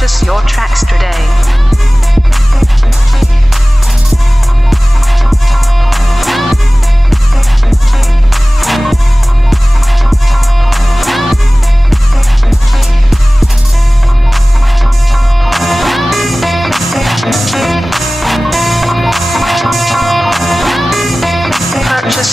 Purchase your tracks today.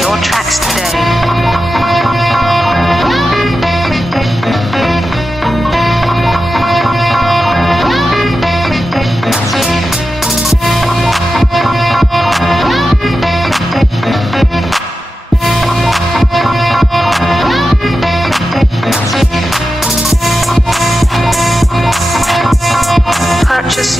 Your tracks today.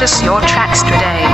purchase your tracks today.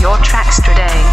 your tracks today.